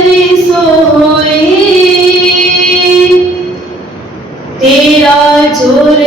ਨਦਰੀ ਤੇਰਾ ਜੋਰ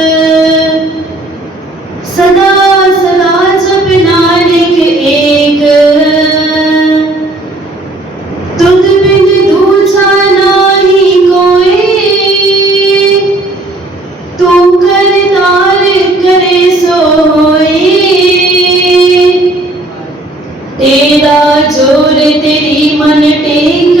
ਚੋਰ ਤੇਰੀ ਮਨ ਟੇਕ।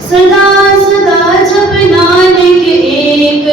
ਸਦਾ ਸਦਾ ਜਪਨਾ ਨਿਕ ਏਕ।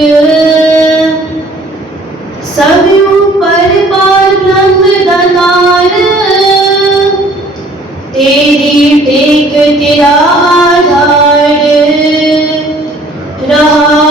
ਸਭ ਉਪਰ ਪਾਰ ਬ੍ਰਹਮ ਦਨਾਰ ਤੇਰੀ ਟੇਕ ਤੇਰਾ ਆਧਾਰ। ਰਹਾ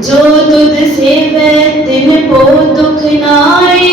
ਜੋ ਤੁਧ ਸੇਵੈ ਤਿਨ ਕੋ ਦੁਖ ਨਾਏ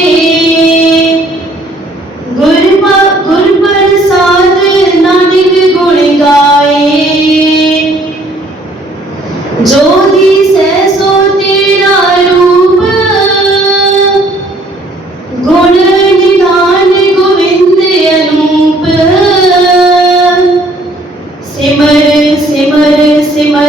ਗੁਰ ਗੁਰ ਨਾਨਕ ਗੁਣ ਗਾਏ ਜੋ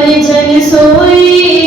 চলে চল সোই